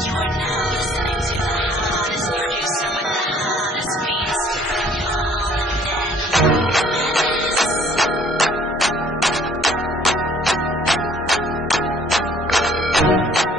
You're now listening to the hottest producer with the hottest beats.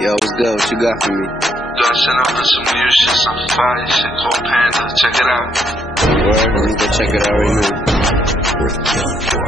Yo, what's good? What you got for me? Yo, I sent out some new shit, some fire shit called Panda. Check it out. Word, let me go check it out right now. worth killing for,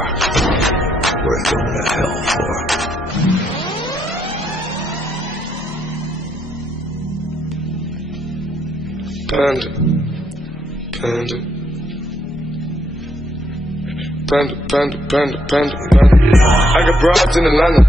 worth going to hell for. Panda, panda, panda, panda, panda, panda, panda. I got broads in Atlanta,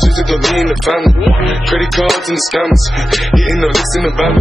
just to me in the family. Credit cards and the scammers, hitting the licks in the van.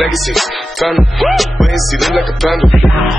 Legacies, panda, wait and see, look like a panda.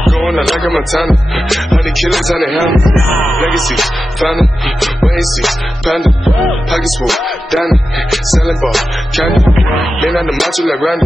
Going out like a Montana, honey killers on the hammer. Legacies, panda, wait and see, panda. Pockets full, Danny, selling ball, candy. Man on the macho like Randy.